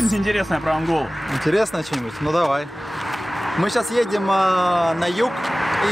что-нибудь интересное про Анголу? Интересно что-нибудь? Ну давай. Мы сейчас едем э, на юг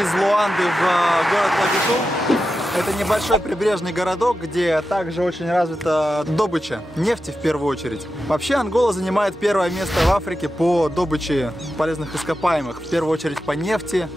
из Луанды в э, город Лагиту. Это небольшой прибрежный городок, где также очень развита добыча нефти в первую очередь. Вообще Ангола занимает первое место в Африке по добыче полезных ископаемых. В первую очередь по нефти,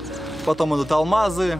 потом идут алмазы,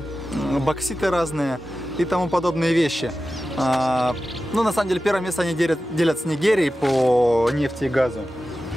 бокситы разные и тому подобные вещи. А, ну, на самом деле, первое место они делят, делят с Нигерией по нефти и газу.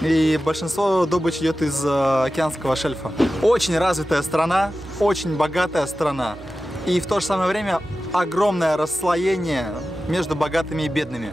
И большинство добычи идет из э, океанского шельфа. Очень развитая страна, очень богатая страна. И в то же самое время огромное расслоение между богатыми и бедными.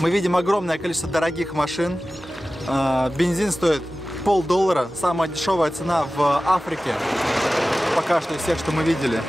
Мы видим огромное количество дорогих машин. Э, бензин стоит полдоллара, самая дешевая цена в Африке, пока что из всех, что мы видели.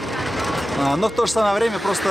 Но в то же самое время просто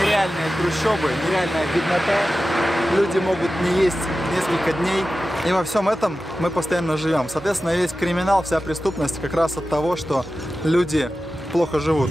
нереальные трущобы, нереальная беднота. Люди могут не есть несколько дней. И во всем этом мы постоянно живем. Соответственно, весь криминал, вся преступность как раз от того, что люди плохо живут.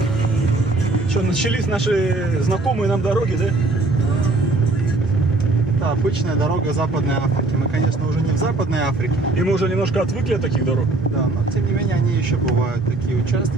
Что, начались наши знакомые нам дороги, да? Это обычная дорога Западной Африки. Мы, конечно, уже не в Западной Африке. И мы уже немножко отвыкли от таких дорог. Да, но тем не менее они еще бывают, такие участки.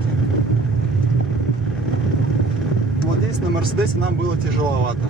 Здесь на Мерседесе нам было тяжеловато.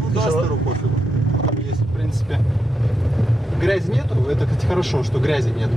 Ну, Тяжело? Дастеру пофигу. Там есть, в принципе, грязи нету. Это, кстати, хорошо, что грязи нету.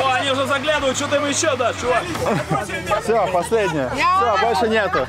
О, они уже заглядывают, что там еще дашь, чувак? Все, последнее. Все, больше нету.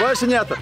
Больше нету.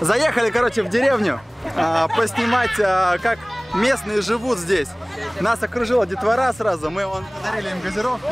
Заехали, короче, в деревню а, поснимать, а, как местные живут здесь. Нас окружила детвора сразу, мы вон подарили им газировку.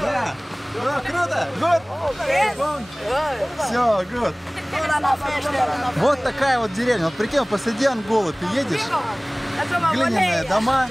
Да. Да, круто. Гуд. Все, гуд. Вот такая вот деревня. Вот прикинь, посреди Анголы ты едешь, глиняные дома.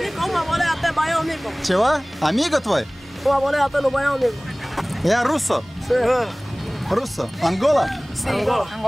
Чего? Амиго твой? Я Руссо. Руссо. Ангола?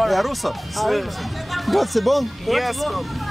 Я Руссо. Вот Сибон. Com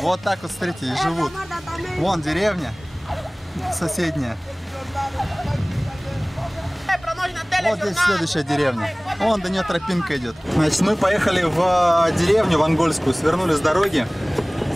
Вот так вот, смотрите, и живут. Вон деревня соседняя. Вот здесь следующая деревня. Вон до нее тропинка идет. Значит, мы поехали в э, деревню, в Ангольскую, свернули с дороги.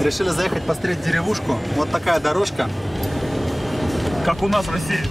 Решили заехать посмотреть деревушку. Вот такая дорожка. Как у нас в России.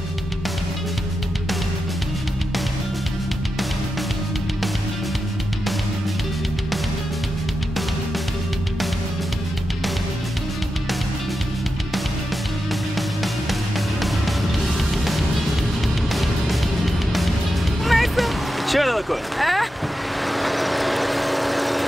Что это такое?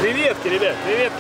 Креветки, ребят, креветки.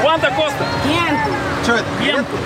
Кванта Коста. Что это? Пьенку.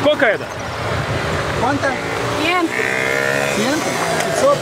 Сколько это? Кванта? Пьента? 500?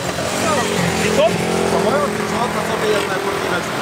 500? По-моему, 500, насколько я знаю, португальский.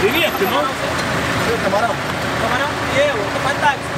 Креветки, ну. Что, комарам?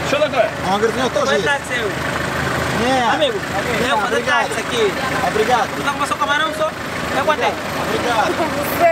Что такое? Он говорит, у него тоже есть. É. Amigo, é o quanto isso aqui? Obrigado. Tu tá com o seu camarão só? É quanto é? Obrigado. Você,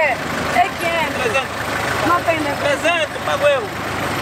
é 500. 300. É. Não tem né? 300, pago eu.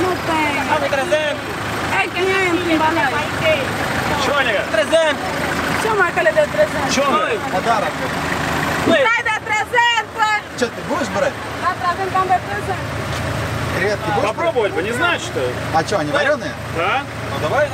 Não tem. Pago 300. É 500, embalagem. Show, nega. 300. Chama aquele de 300. Chama. Adara. Sai de 300. Tchau, te gosto, Brad. Tá trazendo também 300. Креветки будешь? Попробовать бы, не знать, что. А что, они вареные? Да? Ну давай.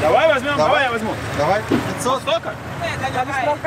Давай возьмем, давай я возьму. Давай. Вот 500? столько?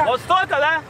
Вот столько, да?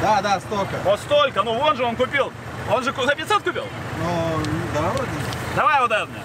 Да, да, столько. Вот столько. Ну вон же он купил. Он же за 500 купил? Ну, да, вроде. Давай вот это. мне.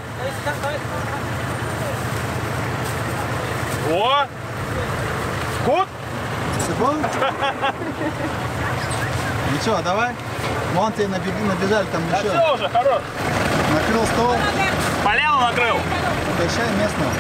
О! Кут? Сыпон? Ничего, давай. Вон тебе набег- набежали там Да еще. все уже, хорош. Накрыл стол. Поляну накрыл. Угощай местного.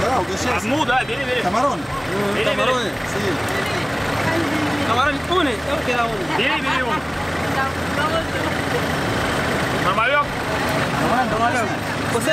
Да, угощайся. Одну, да, бери, бери. Камароны. Бери, бери. Eu vou tirar um. Бери, бери. вон. Нормалек? Нормально, нормально. Você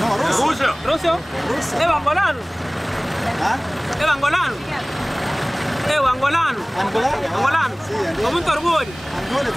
No, ruso. Ruso. Ruso? Ruso. Es angolano. ¿Ah? Es angolano. Es angolano. ¿Angolano? Angolano. Sí, Con mucho orgullo. Angoles.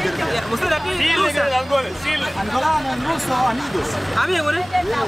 Usted aquí sí, ruso. Sí, Angoles. Sí. Angolano, en ruso, amigos. Amigos, ¿eh? Yeah.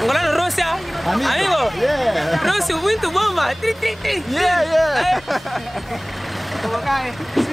Angolano, ruso. Amigos. Amigo. Yeah. Ruso, muito bomba. Tri, tri, tri. Yeah, yeah. Acá. Eh. Sí,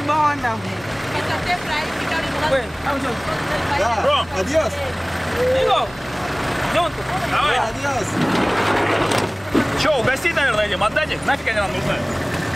Junto. Давай. Че, угостить, наверное, идем? Отдать их? Нафиг они нам нужны?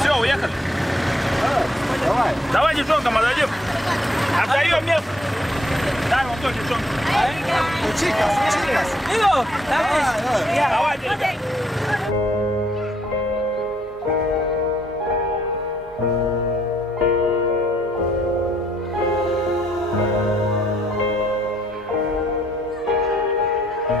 Все, уехали. Давай. Давай девчонкам отдадим. Отдаем место. Дай вон той девчонке. Чикас, чикас. Amigo. Dame. Давайте,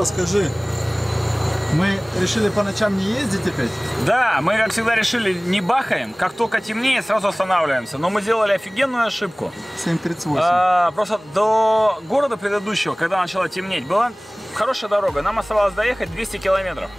расскажи. Мы решили по ночам не ездить опять? Да, мы, как всегда, решили, не бахаем. Как только темнеет, сразу останавливаемся. Но мы сделали офигенную ошибку. 7.38. А, просто до города предыдущего, когда начало темнеть, была хорошая дорога. Нам оставалось доехать 200 километров.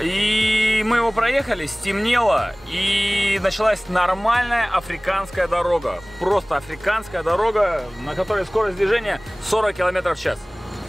И мы его проехали, стемнело, и началась нормальная африканская дорога. Просто африканская дорога, на которой скорость движения 40 километров в час.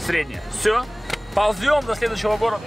Средняя. Все, ползем до следующего города.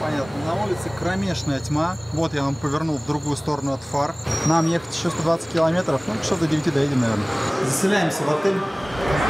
Понятно. На улице кромешная тьма. Вот я вам повернул в другую сторону от фар. Нам ехать еще 120 километров. Ну, часов до 9 доедем, наверное. Заселяемся в отель.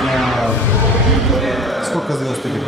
А, Сколько звезд тебе?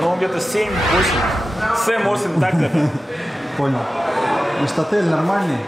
Ну, где-то 7, 8. 7, 8, так где-то. Понял. Значит, отель нормальный,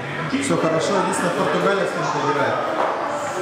все хорошо. Единственное, Португалия с кем-то играет.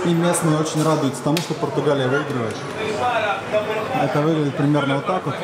И местные очень радуются тому, что Португалия выигрывает. Это выглядит примерно вот так вот.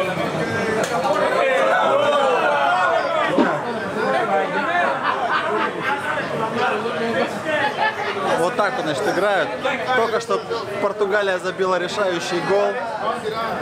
Вот так вот, значит, играют. Только что Португалия забила решающий гол.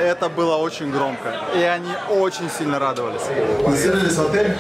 Это было очень громко. И они очень сильно радовались. Заселились в отель.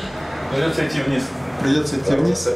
Придется идти вниз. Придется идти вниз.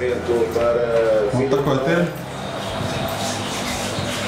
Вот такой отель.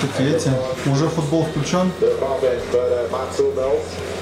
Такие эти. Уже футбол включен.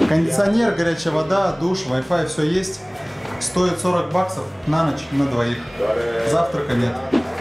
Кондиционер, горячая вода, душ, Wi-Fi, все есть. Стоит 40 баксов на ночь на двоих. Завтрака нет.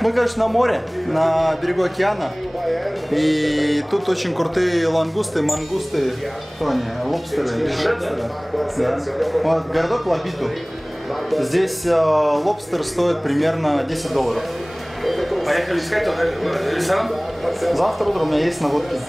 Мы, короче, на море, на берегу океана. И тут очень крутые лангусты, мангусты, кто они, лобстеры, лобстеры. Да. Вот городок Лабиту. Здесь э, лобстер стоит примерно 10 долларов. Поехали искать ресторан? Завтра утром у меня есть наводки.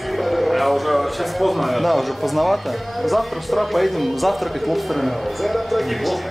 А уже сейчас поздно. Да, уже поздновато. Завтра с утра поедем завтракать лобстерами. Неплохо.